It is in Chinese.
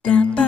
打扮